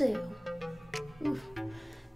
do.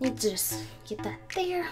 Need to just get that there.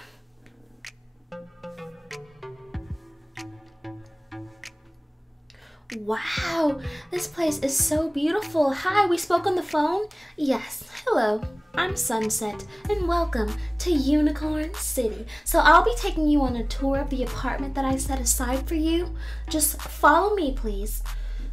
Wow, this place is so beautiful. Hi, we spoke on the phone? Yes, hello. I'm Sunset, and welcome to Unicorn City. So, I'll be taking you on a tour of the apartment that I set aside for you. Just follow me, please.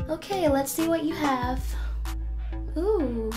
Okay, let's see what you have. Ooh.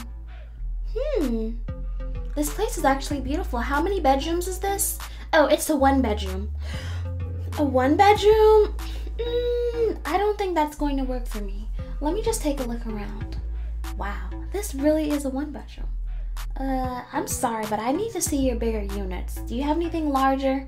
This place is actually beautiful. How many bedrooms is this? Oh, it's a one bedroom. A one bedroom? Mm, I don't think that's going to work for me. Let me just take a look around. Wow, this really is a one bedroom. Uh, I'm sorry, but I need to see your bigger units. Do you have anything larger?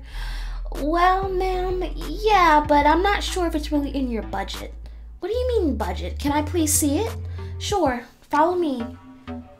Well, ma'am, yeah, but I'm not sure if it's really in your budget. What do you mean budget? Can I please see it? Sure, follow me.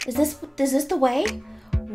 Is this is this the way?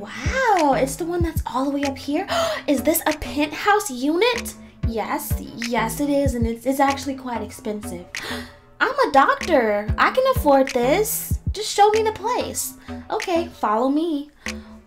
Wow, it's the one that's all the way up here. Is this a penthouse unit? Yes, yes, it is, and it's, it's actually quite expensive. I'm a doctor. I can afford this. Just show me the place. Okay, follow me.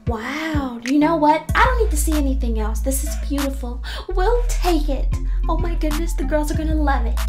Wow, you know what? I don't need to see anything else. This is beautiful. We'll take it. Oh my goodness, the girls are gonna love it.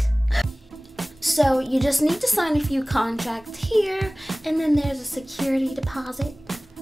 So you just need to sign a few contracts here, and then there's a security deposit,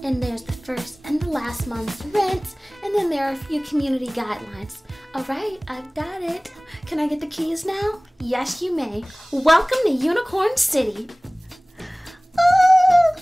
and there's the first and the last month's rent, and then there are a few community guidelines. All right, I've got it. Can I get the keys now? Yes, you may. Welcome to Unicorn City. Ah!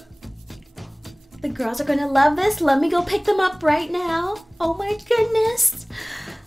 The girls are gonna love this. Let me go pick them up right now. Oh my goodness.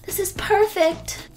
This is perfect.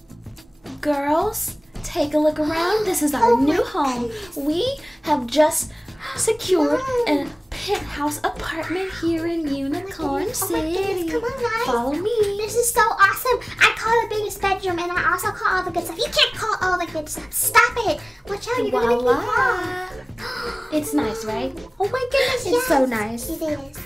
Girls, take a look around. This is our Oh new home. We have just secured a penthouse apartment here in Unicorn Oh my City. goodness, come on, guys. Follow me. This is so awesome. I call the biggest bedroom and I also call all the good stuff. You can't call all the good stuff. Stop it. Watch out, you're gonna make me fall. It's nice, right? Oh my goodness, it's so nice. It is.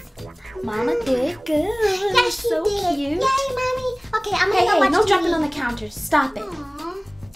Mama did good. Yes, she so did. cute. Yay, mommy. Okay, I'm gonna Hey, go hey, watch no TV. dropping on the counter. Stop it.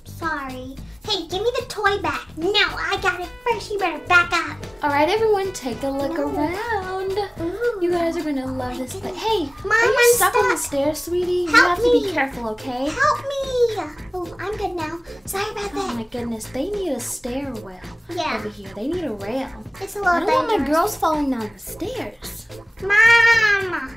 Sorry. Hey, give me the toy back. No, I got it first. You better back up. All right, everyone, take a look around. Ooh. You guys are gonna love this place. Hey, Mom, are you I'm stuck, on the stairs, sweetie? you Help have to be careful, okay? Help me. Oh, I'm good now. Sorry about Oh that. Oh my goodness, they need a stairwell Yeah. over here. They need a rail. It's a little I don't want my girls falling down the stairs. Mom.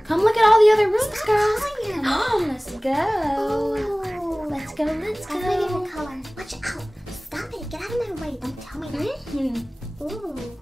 Come look at all the other rooms, Stop girls. Come let's go. Ooh. Let's go, let's I go. in color. Watch out. Stop it. Get out of my way. Don't tell me that. Mhm. Ooh.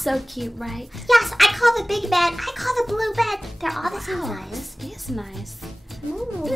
So cute, right? Yes, I call the big bed. I call the blue bed. They're all the same Wow, size. this is nice. Ooh.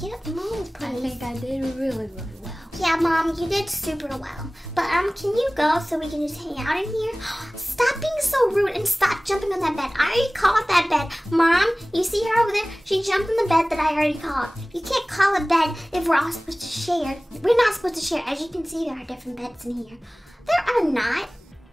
Get up, move, I think I did really, really well. Yeah, Mom, you did super well. But um, can you go so we can just hang out in here? Stop being so rude and stop jumping on that bed. I already called that bed. Mom, you see her over there? She jumped on the bed that I already called. You can't call a bed if we're all supposed to share. We're not supposed to share. As you can see, there are different beds in here. There are not.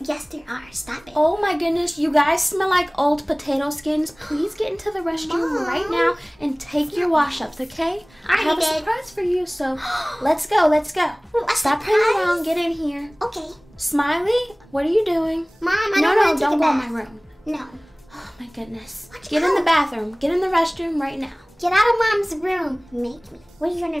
Yes, there are. Stop it. Oh my goodness, you guys smell like old potato skins. Please get into the restroom Mom. right now and take your wash ups, okay? I Already have a surprise for you, so let's go, let's go. A Stop playing around, get in here. Okay. Smiley, what are you doing? Mom, I no, don't no, don't go in my room. No. Oh my goodness. Watch Get in the bathroom. Get in the restroom right now. Get out of Mom's room. Make me. What are you gonna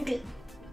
do?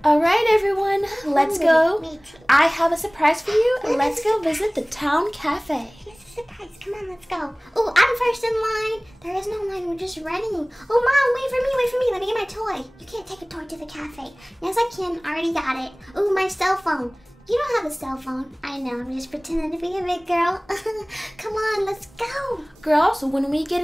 All right, everyone, let's go. I have a surprise for you. Let's go visit the town cafe. It's a surprise. Come on, let's go. Oh, I'm first in line. There is no line. We're just running. Oh, Mom, wait for me. Wait for me. Let me get my toy. You can't take a toy to the cafe. Yes, I can. I already got it. Oh, my cell phone. You don't have a cell phone. I know. I'm just pretending to be a big girl. Come on, let's go. Girls, when we get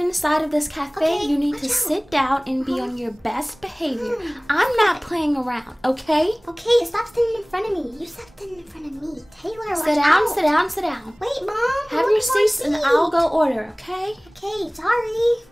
inside of this cafe, Okay, you need to out. sit down and be on uh-huh. your best behavior. Hmm, I'm not playing around, okay? Okay, stop standing in front of me. You stop standing in front of me. Taylor, Sit down, out. sit down, sit down. Wait, Mom. Have your seats and. I'll go order, okay? Okay, sorry.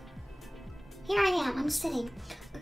Here I am. I'm sitting.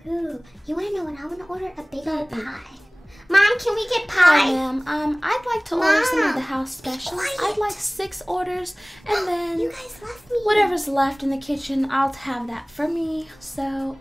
Ooh, you want to know what I want to order? A big old pie. Mom, can we get Hi, pie? ma'am. Um, I'd like to order some of the house specials. I'd like six orders, and then You guys left me. whatever's left in the kitchen, I'll have that for me. So,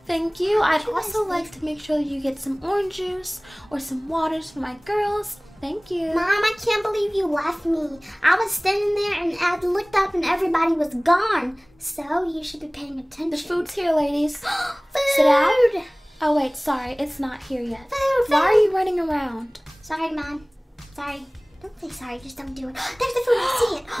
thank you. I'd you also like to make sure you get some orange juice or some waters for my girls. Thank you. Mom, I can't believe you left me. I was standing there and I looked up and everybody was gone. So you should be paying attention. The food's here, ladies. food. Sit down. Oh wait, sorry, it's not here yet. Food, Why are you running around? Sorry, Mom. Sorry. Don't say sorry, just don't do it. There's the food, I see it.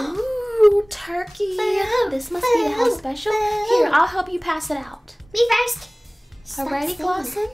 Ooh, turkey. Food, This must be the house special. Here, I'll help you pass it out. Me first. Stop Alrighty, Clausen?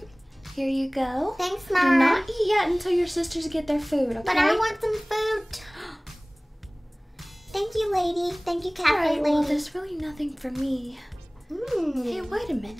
Here you go. Thanks, Do Mom. not eat yet until your sisters get their food, okay? But I want some food. Thank you, lady. Thank you, cafe Alright, well, there's really nothing for me. Mm. Hey, wait a minute.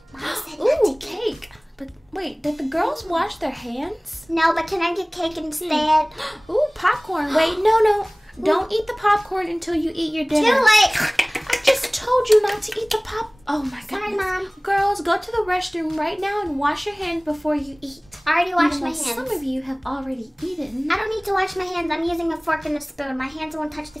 Ooh, cake. But wait, did the girls wash their hands? No, but can I get cake instead? Hmm. Ooh, popcorn. Wait, no, no. Don't eat the popcorn until you eat your dinner. Too late. I just told you not to eat the pop. Oh my god. Sorry. Mom. Girls, go to the restroom right now and wash your hands before you eat. I already washed my hands. Some of you have already eaten. I don't need to wash my hands. I'm using a fork and a spoon. My hands won't touch the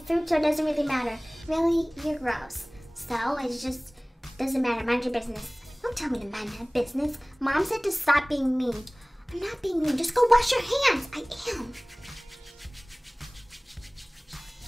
food, so it doesn't really matter. Really, you're gross. So it just doesn't matter. Mind your business. Don't tell me to mind my business. Mom said to stop being mean. I'm not being mean. Just go wash your hands. I am.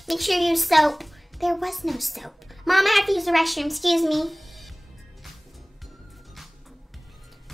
Make sure you use soap. There was no soap. Mom, I have to use the restroom. Excuse me.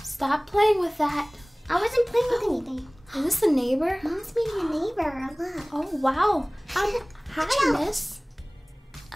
Stop playing with that. I wasn't playing with anything. Is this the neighbor? Mom's meeting a neighbor. Look. Oh wow. Um, hi, miss.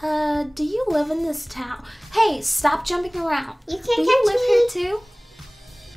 Uh, do you live in this town? Hey, stop jumping around. You can't Do you live me. here too?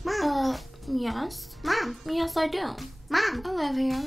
Mom. Uh, yes. Mom. Yes, I do. Mom. I live here.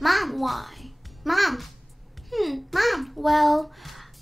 Mom. Why? Mom. Hmm. Mom. Well,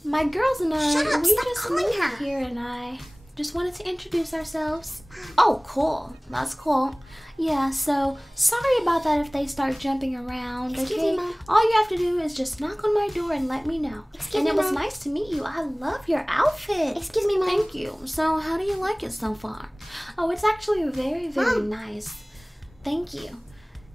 my girls and I, Shut up, we just live her. here, and I just wanted to introduce ourselves. Oh, cool. That's cool. Yeah. So sorry about that if they start jumping around. Excuse okay. me, Mom. All you have to do is just knock on my door and let me know. Excuse and me, it was Mom. nice to meet you. I love your outfit. Excuse me, Mom. Thank you. So, how do you like it so far? Oh, it's actually very, very Mom. nice. Thank you.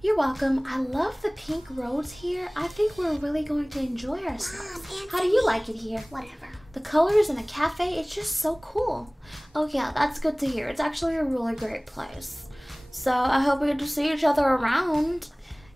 You're welcome. I love the pink roads here. I think we're really going to enjoy ourselves. Mom, How do you like it here? Whatever. The colors in the cafe, it's just so cool. Oh, yeah, that's good to hear. It's actually a really great place. So, I hope we get to see each other around.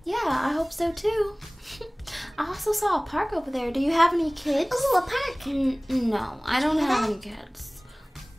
Yeah, I hope so too. I also saw a park over there. Do you have any kids? Ooh, a park. Mm, no, I don't have any kids.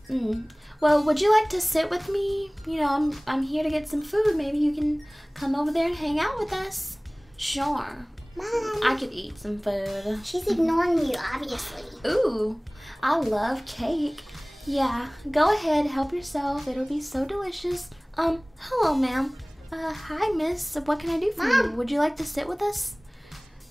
Mm. Well, would you like to sit with me? You know, I'm I'm here to get some food. Maybe you can come over there and hang out with us. Sure, Mom. I could eat some food. She's ignoring you, obviously. Ooh, I love cake. Yeah, go ahead, help yourself. It'll be so delicious. Um, hello, ma'am. Uh, hi, miss. What can I do for you? Would you like to sit with us?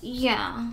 Yeah.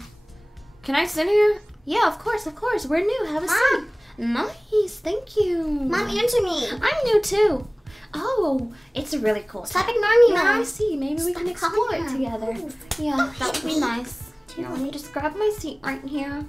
Can I sit here? Yeah, of course, of course. We're new. Have a Mom. seat. Nice, thank you. Mom, answer me. I'm new too. Oh, it's a really cool. Stop town. ignoring me, Yeah, I see. Maybe we can explore it together. Yeah, Don't that would be me. nice. Here, let me just grab my seat right here.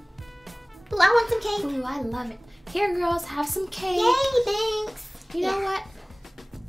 Ooh, I want some cake. Ooh, I love it. Here, girls, have some cake. Yay, thanks. You know what?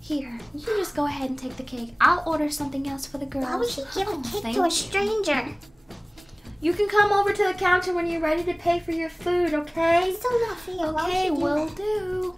Here, you can just go ahead and take the cake. I'll order something else for the girls. Why would she give Oh, a cake to a stranger? You can come over to the counter when you're ready to pay for your food, okay? It's so not fair. Okay, will do.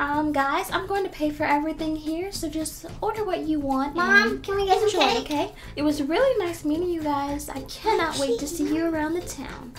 Um, guys, I'm going to pay for everything here, so just order what you want. Mom, can we get some enjoy, cake? okay? It was really nice meeting you guys. I cannot wait to see you around the town.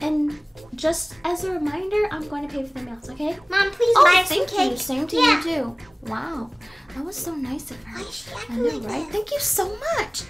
And just as a reminder, I'm going to pay for the meals, okay? Mom, please Oh, buy some cake. you. Same to yeah. you too. Wow, that was so nice of her. Why is she I know, like right? that? Thank you so much.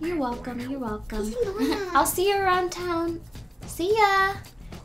You're welcome. You're welcome. I'll see you around town. See ya.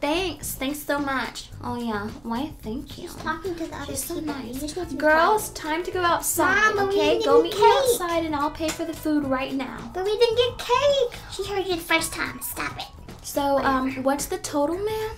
Thanks. Thanks so much. Oh yeah. Why? Thank you. She's talking to the other She's so people. nice. You just need to be Girls, time to go outside. Mom, okay, go meet me outside, and I'll pay for the food right now. But we didn't get cake. She heard you the first time. Stop it. So, um, what's the total, ma'am?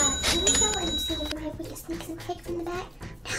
Uh, can we go and see if we can sneak some cake from the back?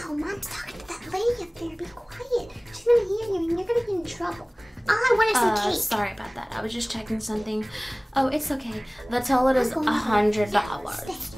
No, Mom's talking to that lady up there. Be quiet. She's gonna hear you and you're gonna be in trouble. All I want is some Uh, cake. sorry about that. I was just checking something. Oh, it's okay. The total is a hundred dollars.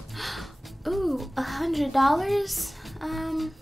Ooh, a hundred dollars? Um,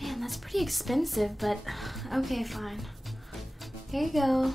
man, that's pretty expensive, but okay, fine. Here you go.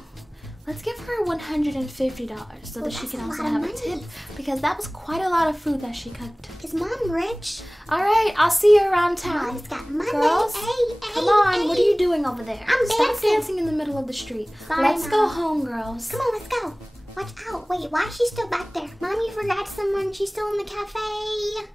Let's give her one hundred and fifty dollars so that she can also have a tip because that was quite a lot of food that she cooked. Is Mom rich? All right, I'll see you around town. it's got money. Girls, hey, Come hey, on, what are you doing over there? I'm Stop dancing. dancing in the middle of the street. Sorry, Let's go home, girls. Come on, let's go. Watch out. Wait, why is she still back there? Mom, you forgot someone. She's still in the cafe.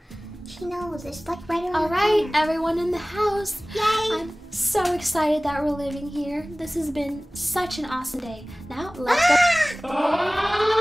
She knows. It's like right around All the right, everyone in the house. Yay. I'm so excited that we're living here. This has been such an awesome day. Now let's Ah!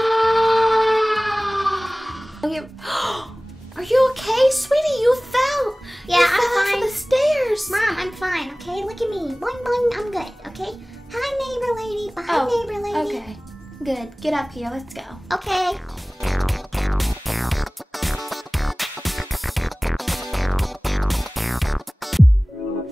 go. get- Are you okay, sweetie? You fell. Yeah, you I'm fell off fine. of the stairs. Mom, I'm fine, okay? Look at me. Boing, boing, I'm good, okay? Hi, neighbor lady. Bye, Oh, neighbor lady. Okay, good. Get up here. Let's go. Okay.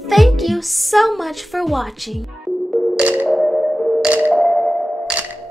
Thank you so much for watching.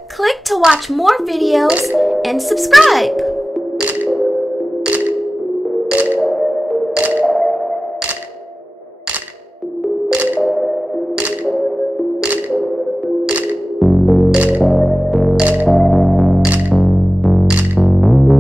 Click to watch more videos and subscribe.